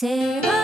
Say